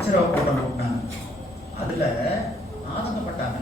அமைச்சரவை கூட்டம் கூட்டினாங்க அதுல ஆதங்கப்பட்டாங்க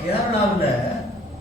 கேரளாவில்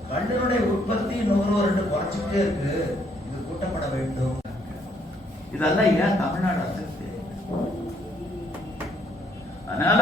கல்லினுடைய உற்பத்தி நுகர்வோர் ரெண்டு குறைச்சிக்கிட்டே இருக்கு. இது கூட்டப்பட வேண்டும். இதெல்லாம் ஏன் தமிழ்நாடு அரசு அதனால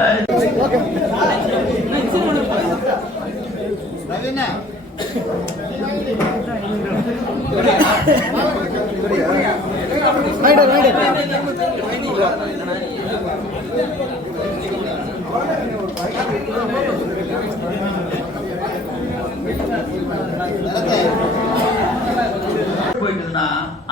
போயிட்டுன்னா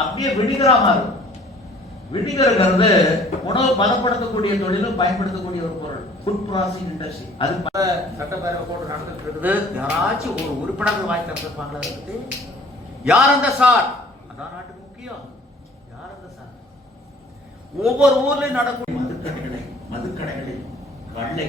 அப்படியே வினிகரா மாறும் வினிகருங்கிறது உணவு பதப்படுத்தக்கூடிய தொழிலும் பயன்படுத்தக்கூடிய ஒரு பொருள். ஃபுட் ப்ராசஸிங் இண்டஸ்ட்ரி அது பல சட்டப்பேரவை போட்டு நடந்துட்டு இருக்குது. யாராச்சும் ஒரு உறுப்பினர்கள் வாங்கி தப்பிருப்பாங்களா அதை பத்தி? யார் அந்த சார்? அதான் நாட்டுக்கு முக்கியம். யார் அந்த சார்? ஒவ்வொரு ஊர்லயும் நடக்கும் மதுக்கடைகளை மதுக்கடைகளில் கல்லை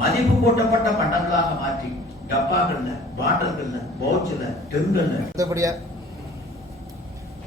மதிப்பு கூட்டப்பட்ட பண்டங்களாக மாற்றி டப்பாக்கள்ல பாட்டில்கள்ல பவுச்சில் டெங்கல்ல அடுத்தபடியா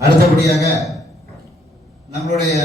அடுத்தபடியாக நம்மளுடைய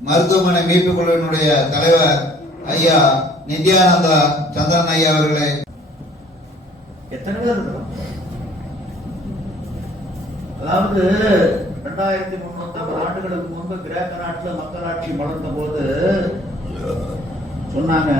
மருத்துவமனை மீட்புக் குழுவினுடைய தலைவர் ஐயா நித்யானந்தா சந்திரன் ஐயா அவர்களை. எத்தனை பேர் அதாவது ரெண்டாயிரத்தி முன்னூத்தி ஆண்டுகளுக்கு முன்பு கிரேக்க நாட்டுல மக்களாட்சி வளர்ந்த போது சொன்னாங்க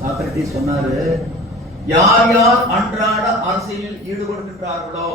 சாத்திரட்டி சொன்னாரு யார் யார் அன்றாட அரசியலில் ஈடுபடுகின்றார்களோ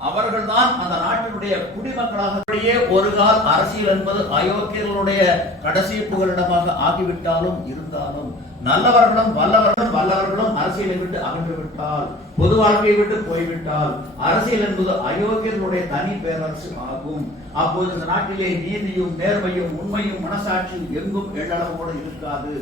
அவர்கள்தான் அந்த நாட்டினுடைய குடிமக்களாக ஒரு கால் அரசியல் என்பது அயோக்கியர்களுடைய கடைசி புகலிடமாக ஆகிவிட்டாலும் இருந்தாலும் நல்லவர்களும் வல்லவர்களும் வல்லவர்களும் அரசியலை விட்டு அகன்று விட்டால் பொது வாழ்க்கையை விட்டு போய்விட்டால் அரசியல் என்பது அயோக்கியர்களுடைய தனி பேரரசு ஆகும். அப்போது இந்த நாட்டிலே நீதியும் நேர்மையும் உண்மையும் மனசாட்சியும் எங்கும் எள்ளளவோடு இருக்காது.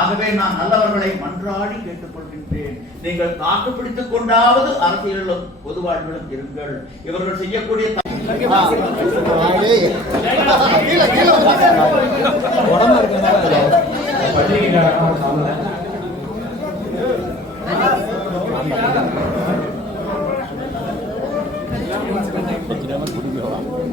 ஆகவே நான் நல்லவர்களை மன்றாடி கேட்டுக்கொள்கின்றேன். நீங்கள் தாக்கு பிடித்துக் கொண்டாவது அரசியலிலும் பொது வாழ்விலும் இருங்கள். இவர்கள் செய்யக்கூடிய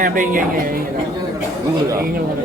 அப்படியே இங்கே இங்கே. இங்க இங்க ஒரு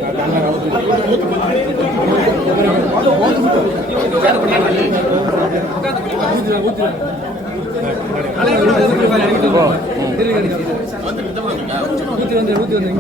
வந்து ஊத்தி வந்து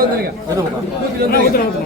வந்துருங்க இது வந்து ஊத்தி வந்து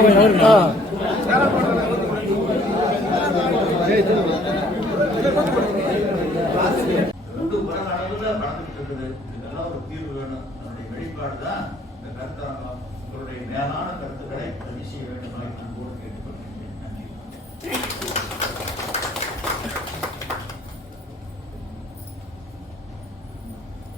அண்ணா